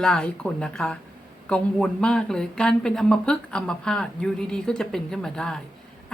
หลายคนนะคะ กังวลมากเลย การเป็นอัมพฤกษ์อัมพาตอยู่ดีๆ ก็จะเป็นขึ้นมาได้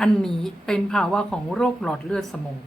อันนี้เป็นภาวะของโรคหลอดเลือดสมอง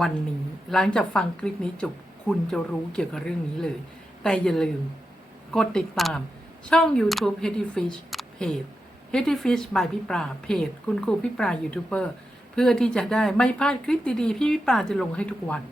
วันนี้หลังจากฟังคลิปนี้จบคุณจะรู้เกี่ยวกับเรื่องนี้เลย แต่อย่าลืม กดติดตามช่อง YouTube h e a d y Fish เพจ h e a d y Fish by พี่ปราเพจ คุณครูพี่ปรายูทูบเบอร์เพื่อที่จะได้ไม่พลาดคลิปดีๆ พี่พี่ปราจะลงให้ทุกวัน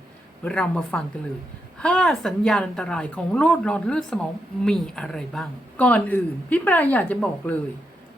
เรามาฟังกันเลย 5 สัญญาณอันตรายของโรคหลอดเลือดสมองมีอะไรบ้าง ก่อนอื่น พี่ปราอยากจะบอกเลย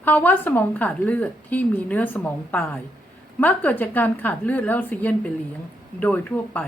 ภาวะสมองขาดเลือดที่มีเนื้อสมองตาย มักเกิดจากการขาดเลือดและออกซิเจนไปเลี้ยง โดยทั่วไป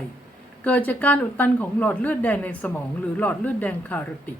เกิดจากการอุดตันของหลอดเลือดแดงในสมอง หรือหลอดเลือดแดงคาโรติด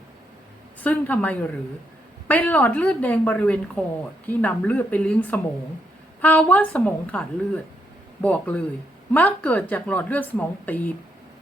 ซึ่งทำไมหรือ เป็นหลอดเลือดแดงบริเวณคอที่นำเลือดไปเลี้ยงสมอง ภาวะสมองขาดเลือด บอกเลย มักเกิดจากหลอดเลือดสมองตีบ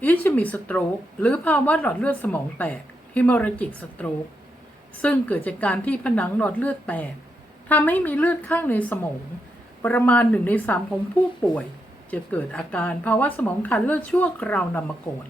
อิชมิสโตรกหรือภาวะหลอดเลือดสมองแตกฮิมอรจิกสโตรกซึ่งเกิดจากการที่ผนังหลอดเลือดแตกทำให้มีเลือดข้างในสมอง ประมาณหนึ่งในสามของผู้ป่วย จะเกิดอาการภาวะสมองขาดเลือดชั่วคราวนำมาก่อน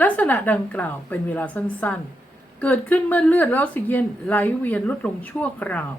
ลักษณะดังกล่าวเป็นเวลาสั้นๆ เกิดขึ้นเมื่อเลือดและออกซิเจนไหลเวียนลดลงชั่วคราว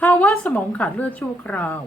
ภาวะสมองขาดเลือดชั่วคราว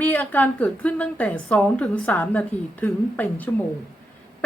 มีอาการเกิดขึ้นตั้งแต่2ถึง3นาทีถึงเป็นชั่วโมง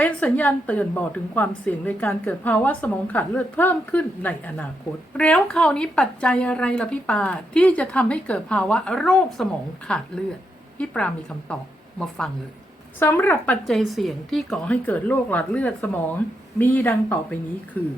เป็นสัญญาณเตือนบอกถึงความเสี่ยงในการเกิดภาวะสมองขาดเลือดเพิ่มขึ้นในอนาคต แล้วคราวนี้ปัจจัยอะไรล่ะพี่ปาที่จะทำให้เกิดภาวะโรคสมองขาดเลือด พี่ปรามีคำตอบมาฟังเลยสำหรับปัจจัยเสี่ยงที่ก่อให้เกิดโรคหลอดเลือดสมอง มีดังต่อไปนี้คือ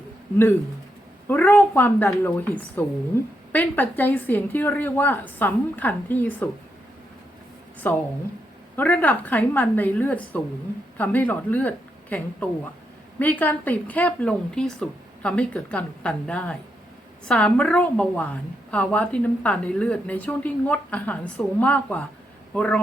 1. โรคความดันโลหิตสูง เป็นปัจจัยเสี่ยงที่เรียกว่าสำคัญที่สุด 2. ระดับไขมันในเลือดสูงทำให้หลอดเลือด แข็งตัว มีการตีบแคบลงที่สุดทำให้เกิดการอุดตันได้ 3. โรคเบาหวาน ภาวะที่น้ำตาลในเลือดในช่วงที่งดอาหารสูงมากกว่า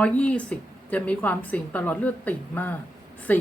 120 จะมีความเสี่ยงตลอดเลือดตีบมาก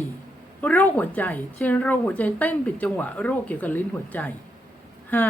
4. โรคหัวใจ เช่นโรคหัวใจเต้นผิดจังหวะ โรคเกี่ยวกับลิ้นหัวใจ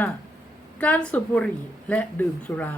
5. การสูบบุหรี่และดื่มสุรา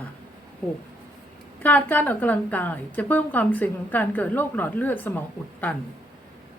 6. ขาดการออกกำลังกายจะเพิ่มความเสี่ยงของการเกิดโรคหลอดเลือดสมองอุดตัน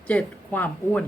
7. ความอ้วน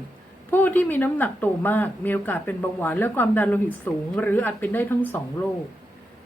ผู้ที่มีน้ำหนักโตมาก มีโอกาสเป็นเบาหวานและความดันโลหิตสูง หรืออาจเป็นได้ทั้งสองโรค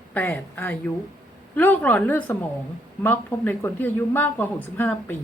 8. อายุ โรคหลอดเลือดสมอง มักพบในคนที่อายุมากกว่า 65 ปี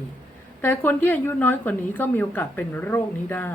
แต่คนที่อายุน้อยกว่านี้ก็มีโอกาสเป็นโรคนี้ได้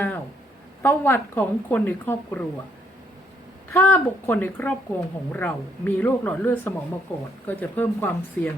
9. ประวัติของคนในครอบครัว ถ้าบุคคลในครอบครัวของเรา มีโรคหลอดเลือดสมองมาก่อนก็จะเพิ่มความเสี่ยง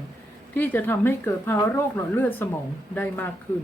ที่จะทำให้เกิดภาวะโรคหลอดเลือดสมองได้มากขึ้น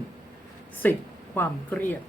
10. ความเครียด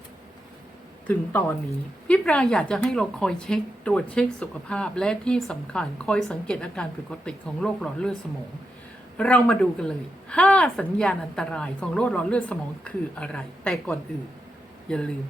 ถึงตอนนี้พี่ปราอยากจะให้เราคอยเช็ค ตรวจเช็คสุขภาพ และที่สำคัญคอยสังเกตอาการผิดปกติของโรคหลอดเลือดสมอง เรามาดูกันเลย 5 สัญญาณอันตรายของโรคหลอดเลือดสมองคืออะไร แต่ก่อนอื่น อย่าลืม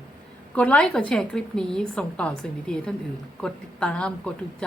กดไลค์กดแชร์คลิปนี้ ส่งต่อสิ่งดีๆท่านอื่น กดติดตามกดถูกใจ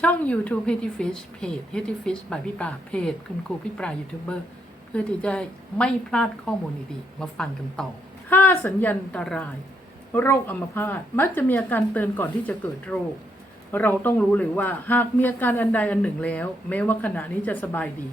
ช่อง YouTube h e a d y Fish เพจ h e a d y Fish by พี่ปราเพจคุณครูพี่ปรายูทูบเบอร์ พื่อที่จะไม่พลาดข้อมูลดีๆมาฟังกันต่อ 5 สัญญาณอันตราย โรคอัมพาตมักจะมีอาการเตือนก่อนที่จะเกิดโรค เราต้องรู้เลยว่าหากมีอาการอันใดอันหนึ่งแล้ว แม้ว่าขณะนี้จะสบายดี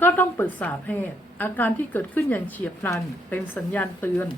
ก็ต้องปรึกษาแพทย์ อาการที่เกิดขึ้นอย่างเฉียบพลัน เป็นสัญญาณเตือน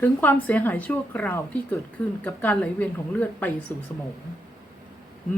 ถึงความเสียหายชั่วคราวที่เกิดขึ้นกับการไหลเวียนของเลือดไปสู่สมอง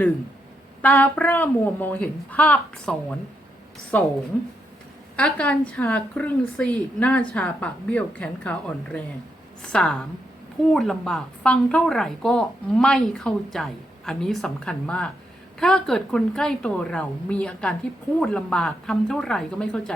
1. ตาพร่ามัวมองเห็นภาพซ้อน 2. อาการชาครึ่งซีก หน้าชาปากเบี้ยวแขนขาอ่อนแรง 3. พูดลำบากฟังเท่าไหร่ก็ไม่เข้าใจ อันนี้สำคัญมาก ถ้าเกิดคนใกล้ตัวเรามีอาการที่พูดลำบากทำเท่าไหร่ก็ไม่เข้าใจ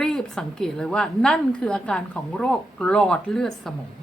รีบสังเกตเลยว่า นั่นคืออาการของโรคหลอดเลือดสมอง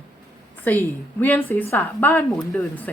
4. เวียนศีรษะบ้านหมุนเดินเซ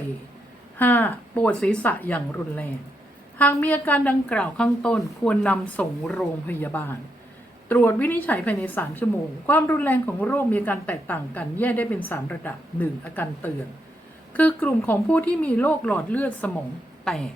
5. ปวดศีรษะอย่างรุนแรง หากมีอาการดังกล่าวข้างต้นควรนำส่งโรงพยาบาล ตรวจวินิจฉัยภายใน 3 ชั่วโมง ความรุนแรงของโรคมีอาการแตกต่างกัน แยกได้เป็น 3 ระดับ 1. อาการเตือน คือกลุ่มของผู้ที่มีโรคหลอดเลือดสมองแตก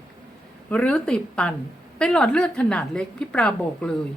หรือตีบตัน เป็นหลอดเลือดขนาดเล็กพี่ปราบอกเลย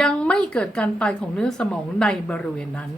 ยังไม่เกิดการตายของเนื้อสมองในบริเวณนั้น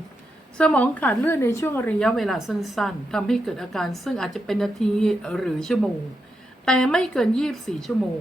สมองขาดเลือดในช่วงระยะเวลาสั้นๆทำให้เกิดอาการซึ่งอาจจะเป็นนาทีหรือชั่วโมง แต่ไม่เกิน 24 ชั่วโมง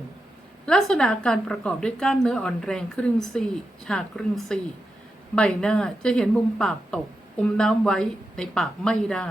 ลักษณะอาการประกอบด้วยกล้ามเนื้ออ่อนแรงครึ่งซี่ชาครึ่งซี่ใบหน้าจะเห็นมุมปากตกอมน้ำไว้ในปากไม่ได้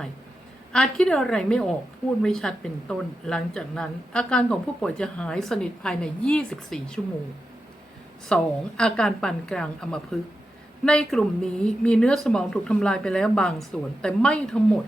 อาจคิดอะไรไม่ออกพูดไม่ชัดเป็นต้น หลังจากนั้น อาการของผู้ป่วยจะหายสนิทภายใน 24 ชั่วโมง 2. อาการปานกลางอัมพฤกษ์ในกลุ่มนี้มีเนื้อสมองถูกทำลายไปแล้วบางส่วนแต่ไม่ทั้งหมด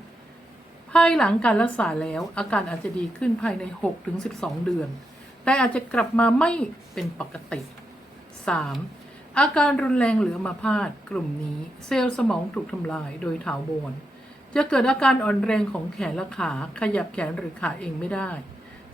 ภายหลังการรักษาแล้วอาการอาจจะดีขึ้นภายใน 6-12 เดือน แต่อาจจะกลับมาไม่เป็นปกติ 3. อาการรุนแรงเหรือมาพาตกลุ่มนี้ เซลล์สมองถูกทำลายโดยถาวรจะเกิดอาการอ่อนแรงของแขนและขา ขยับแขนหรือขาเองไม่ได้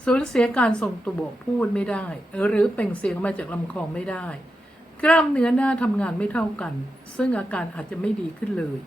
สูญเสียการทรงตัวพูดไม่ได้ หรือเปล่งเสียงมาจากลำคอไม่ได้ กล้ามเนื้อหน้าทำงานไม่เท่ากัน ซึ่งอาการอาจจะไม่ดีขึ้นเลย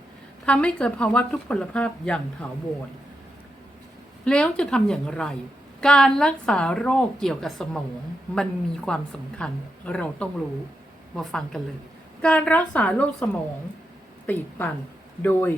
ทำให้เกิดภาวะทุพพลภาพอย่างถาวรแล้วจะทำอย่างไร การรักษาโรคเกี่ยวกับสมองมันมีความสำคัญเราต้องรู้มาฟังกันเลย การรักษาโรคสมองตีบตัน โดย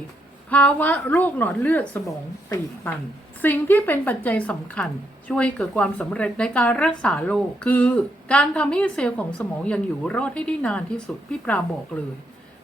ภาวะโรคหลอดเลือดสมองตีบตัน สิ่งที่เป็นปัจจัยสำคัญ ช่วยให้เกิดความสำเร็จในการรักษาโรคคือ การทำให้เซลล์ของสมองยังอยู่รอดให้ได้นานที่สุดพี่ปราบอกเลย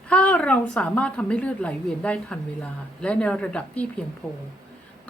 ถ้าเราสามารถทำให้เลือดไหลเวียนได้ทันเวลา และในระดับที่เพียงพอ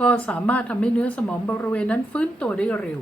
ก็สามารถทำให้เนื้อสมองบริเวณนั้นฟื้นตัวได้เร็ว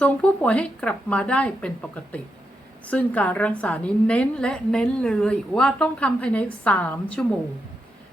ส่งผู้ป่วยให้กลับมาได้เป็นปกติ ซึ่งการรักษานี้เน้นและเน้นเลยว่าต้องทำภายใน 3 ชั่วโมง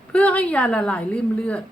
เพื่อให้ยาละลายริ่มเลือด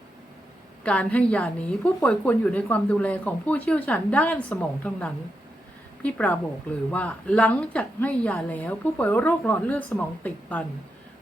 การให้ยานี้ผู้ป่วยควรอยู่ในความดูแลของผู้เชี่ยวชาญด้านสมองเท่านั้น พี่ปราบอกเลยว่า หลังจากให้ยาแล้วผู้ป่วยโรคหลอดเลือดสมองติดตัน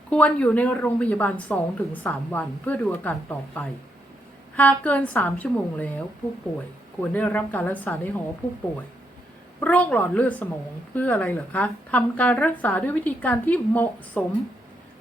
ควรอยู่ในโรงพยาบาล 2-3 วัน เพื่อดูอาการต่อไป หากเกิน 3 ชั่วโมงแล้ว ผู้ป่วยควรได้รับการรักษาในหอผู้ป่วย โรคหลอดเลือดสมองเพื่ออะไรเหรอคะทำการรักษาด้วยวิธีการที่เหมาะสม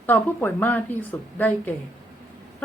ต่อผู้ป่วยมากที่สุดได้แก่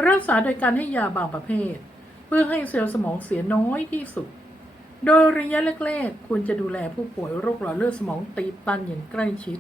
รักษาโดยการให้ยาบางประเภท เพื่อให้เซลล์สมองเสียน้อยที่สุด โดยระยะแรกๆควรจะดูแลผู้ป่วยโรคหลอดเลือดสมองตีบตันอย่างใกล้ชิด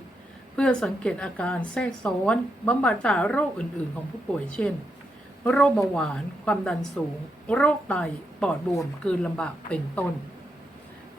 เพื่อสังเกตอาการแทรกซ้อนบำบัดจากโรคอื่น ๆ ของผู้ป่วยเช่น โรคเบาหวาน ความดันสูง โรคไต ปอดบวมกลืนลำบากเป็นต้น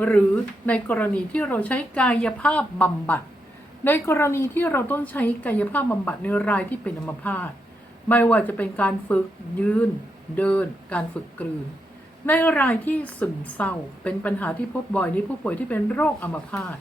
หรือในกรณีที่เราใช้กายภาพบำบัด ในกรณีที่เราต้องใช้กายภาพบำบัดในรายที่เป็นอัมพาตไม่ว่าจะเป็นการฝึกยืน เดิน การฝึกกลืน ในรายที่ซึมเศร้า เป็นปัญหาที่พบบ่อยในผู้ป่วยที่เป็นโรคอัมพาต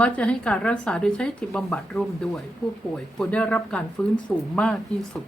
มักจะให้การรักษาโดยใช้จิตบำบัดร่วมด้วย ผู้ป่วยควรได้รับการฟื้นฟูมากที่สุด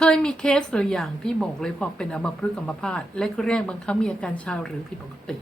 เคยมีเคสตัวอย่างที่บอกเลยพอเป็นอัมพฤกษ์อัมพาตและแรกๆบางครั้งมีอาการชาหรือผิดปกติ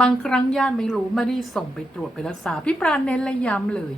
บางครั้งญาติไม่รู้ไม่ได้ส่งไปตรวจไปรักษาพี่ปราณเน้นและย้ำเลย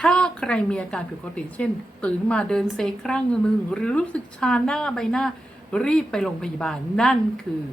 ถ้าใครมีอาการผิดปกติ เช่น ตื่นมาเดินเซครั้งหนึ่งหรือรู้สึกชาหน้าใบหน้า รีบไปโรงพยาบาลนั่นคือ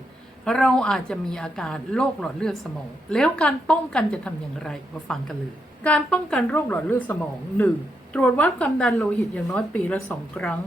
เราอาจจะมีอาการโรคหลอดเลือดสมอง แล้วการป้องกันจะทำอย่างไรมาฟังกันเลยการป้องกันโรคหลอดเลือดสมอง 1. ตรวจวัดความดันโลหิตอย่างน้อยปีละสองครั้ง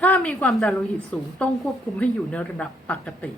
ถ้ามีความดันโลหิตสูงต้องควบคุมให้อยู่ในระดับปกติ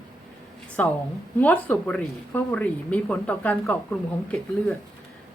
2. งดสูบบุหรี่เพราะบุหรี่มีผลต่อการเกาะกลุ่มของเกล็ดเลือด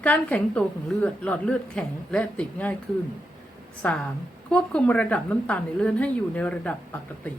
การแข็งตัวของเลือด หลอดเลือดแข็งและติดง่ายขึ้น 3. ควบคุมระดับน้ำตาลในเลือดให้อยู่ในระดับปกติ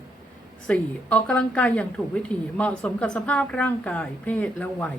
4. ออกกำลังกายอย่างถูกวิธีเหมาะสมกับสภาพร่างกายเพศและวัย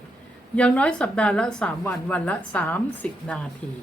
อย่างน้อยสัปดาห์ละ 3 วันวันละ 30 นาที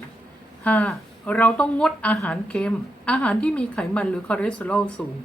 5. เราต้องงด อาหารเค็ม อาหารที่มีไขมันหรือคอเลสเตอรอลสูง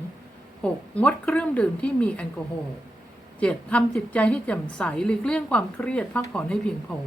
6. งดเครื่องดื่มที่มีแอลกอฮอล์ 7. ทำจิตใจให้แจ่มใสหลีกเลี่ยงความเครียดพักผ่อนให้เพียงพอ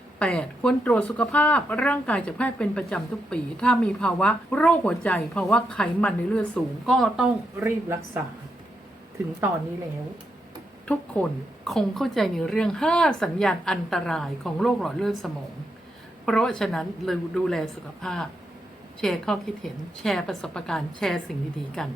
8. ควรตรวจสุขภาพร่างกายจากแพทย์เป็นประจำทุกปี ถ้ามีภาวะโรคหัวใจ ภาวะไขมันในเลือดสูงก็ต้องรีบรักษา ถึงตอนนี้แล้ว ทุกคนคงเข้าใจในเรื่อง 5 สัญญาณอันตรายของโรคหลอดเลือดสมอง เพราะฉะนั้นเราดูแลสุขภาพ แชร์ข้อคิดเห็น แชร์ประสบการณ์ แชร์สิ่งดีๆกัน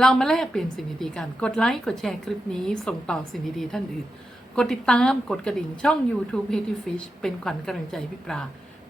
เรามาแลกเปลี่ยนสิ่งดีๆกัน กดไลค์ กดแชร์คลิปนี้ ส่งต่อสิ่งดีๆท่านอื่น กดติดตาม กดกระดิ่งช่อง YouTube Healthy Fish เป็นขวัญกำลังใจพี่ปลา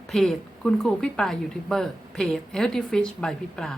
เพจ คุณครูพี่ปลายูทูบเบอร์ เพจ Healthy Fish by พี่ปลา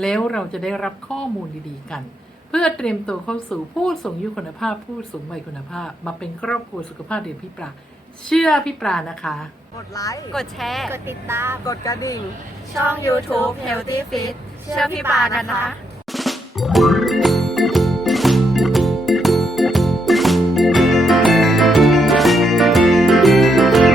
แล้วเราจะได้รับข้อมูลดีๆกัน เพื่อเตรียมตัวเข้าสู่ผู้สูงอายุคุณภาพ ผู้สูงวัยคุณภาพ มาเป็นครอบครัวสุขภาพเดียวพี่ปลา เชื่อพี่ปลานะคะ กดไลค์ กดแชร์ กดติดตาม กดกระดิ่ง ช่อง YouTube Healthy Fit เชื่อพี่ปากันนะคะ